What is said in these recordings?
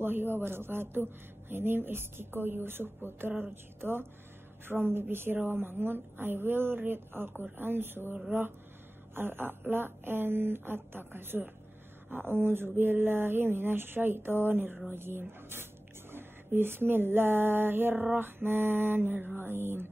Warahmatullahi wabarakatuh. My name is Ciko Yusuf Putra Rujito from BBC Rawamangun. I will read Al-Quran Surah Al-A'la and At-Takasur. A'udzu billahi minasyaitonir rajim. Bismillahirrahmanirrahim.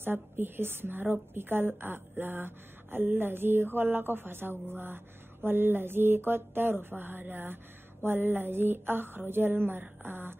Sabbihisma rabbikal a'la allazi khalaqa fasawwa wallazi qaddara fahada والذي أخرج المرعى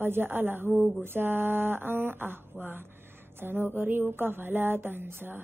فجعله غساء أهوى. سنقرئك فلا تنسى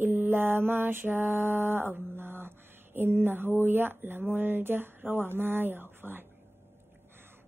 إلا ما شاء الله. إنه يعلم الجهر وما يخفى.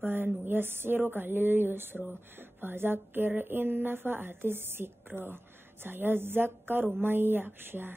ونيسرك لليسر. فذكر إن نفعت الذكر. سيذكر من يخشى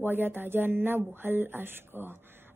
ويتجنبها الأشقى.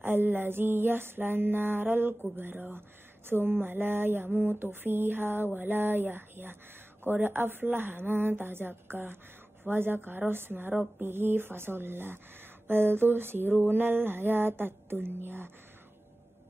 الذي يصلى النار الكبرى ثم لا يموت فيها ولا يحيا. قد أفلح من تزكى وذكر اسم ربه فصلى. بل تبصرون الحياة الدنيا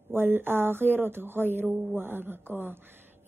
والآخرة خير وأبقى.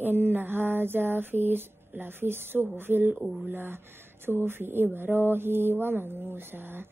إن هذا في لفي الصحف الأولى صحف إبراهيم وموسى.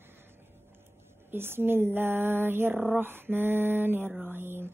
بسم الله الرحمن الرحيم.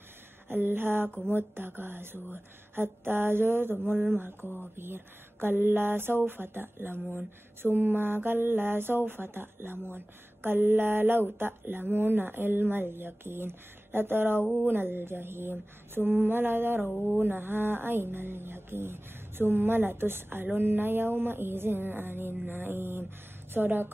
ألهاكم التكاثر حتى زرتم المقابر كلا سوف تعلمون ثم كلا سوف تعلمون كلا لو تعلمون علم اليقين لترون الجحيم ثم لترونها أين اليقين ثم لتسألن يومئذ عن النعيم. صدق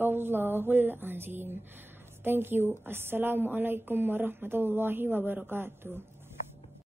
الله العظيم. Thank you. Assalamualaikum warahmatullahi wabarakatuh.